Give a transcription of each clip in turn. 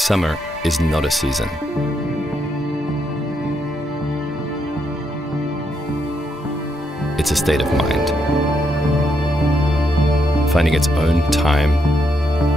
Summer is not a season. It's a state of mind. Finding its own time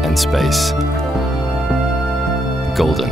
and space. Golden.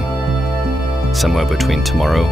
Somewhere between tomorrow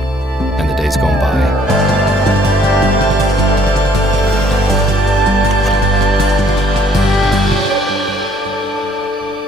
and the days gone by.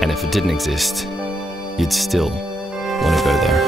And if it didn't exist, you'd still want to go there.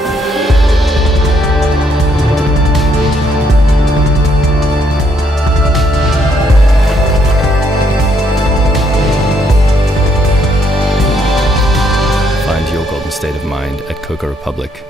Find your golden state of mind at Coco Republic,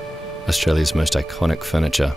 Australia's most iconic furniture,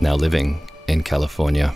now living in California.